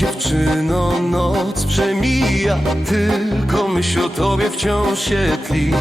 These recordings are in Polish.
dziewczyno, noc przemija Tylko myśl o tobie wciąż się tli.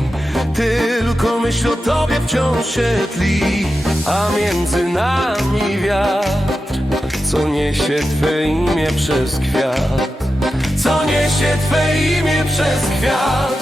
Tylko myśl o tobie wciąż się tli. A między nami wiatr Co niesie twe imię przez kwiat. Co niesie twe imię przez kwiat.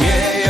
Nie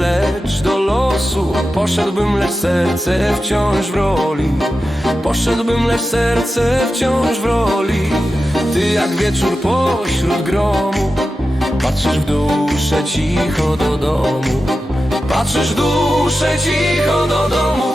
lecz do losu. Poszedłbym, lecz serce wciąż w roli. Poszedłbym, lecz serce wciąż w roli. Ty jak wieczór pośród gromu. Patrzysz w duszę cicho do domu. Patrzysz w duszę cicho do domu.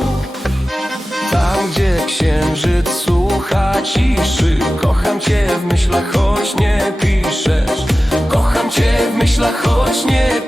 Tam, gdzie księżyc słucha ciszy Kocham cię w myślach, choć nie piszesz. Kocham cię w myślach, choć nie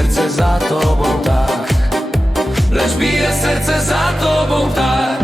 serce za tobą tak. Lecz bije serce za tobą tak.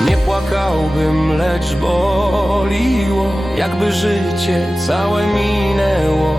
Nie płakałbym, lecz boliło. Jakby życie całe minęło.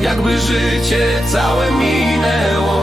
Jakby życie całe minęło.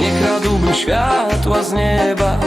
Nie kradłbym światła z nieba.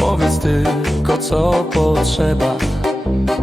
Powiedz tylko co potrzeba.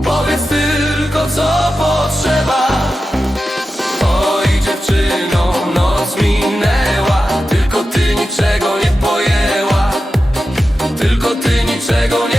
Powiedz tylko co potrzeba. Oj dziewczyno, Tylko ty niczego nie